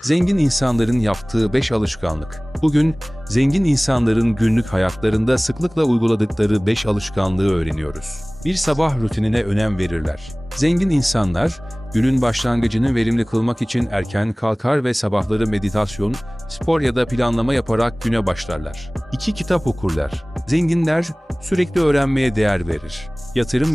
Zengin insanların yaptığı 5 alışkanlık. Bugün zengin insanların günlük hayatlarında sıklıkla uyguladıkları 5 alışkanlığı öğreniyoruz. Bir sabah rutinine önem verirler. Zengin insanlar günün başlangıcını verimli kılmak için erken kalkar ve sabahları meditasyon, spor ya da planlama yaparak güne başlarlar. 2 kitap okurlar. Zenginler sürekli öğrenmeye değer verir. Yatırım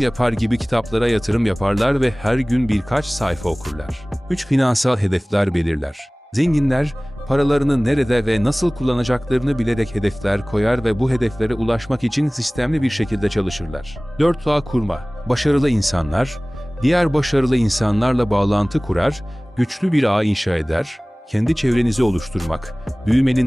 yapar gibi kitaplara yatırım yaparlar ve her gün birkaç sayfa okurlar. 3 finansal hedefler belirler. Zenginler paralarını nerede ve nasıl kullanacaklarını bilerek hedefler koyar ve bu hedeflere ulaşmak için sistemli bir şekilde çalışırlar. 4 ağ kurma. Başarılı insanlar, diğer başarılı insanlarla bağlantı kurar, güçlü bir ağ inşa eder, kendi çevrenizi oluşturmak, büyümenin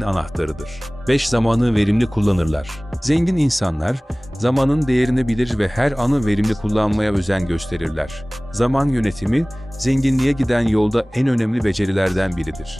anahtarıdır. 5 zamanı verimli kullanırlar. Zengin insanlar, zamanın değerini bilir ve her anı verimli kullanmaya özen gösterirler. Zaman yönetimi, zenginliğe giden yolda en önemli becerilerden biridir.